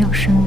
没有声音，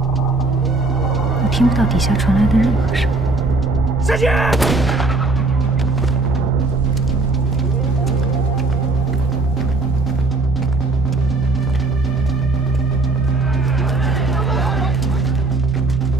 我听不到底下传来的任何声音。下去！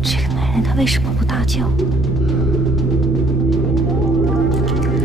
这个男人他为什么不大叫？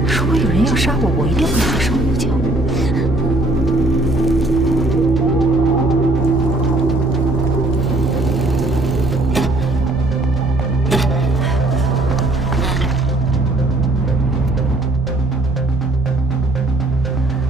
如果有人要杀我，我一定会大声呼叫。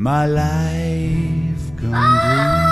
my life come true.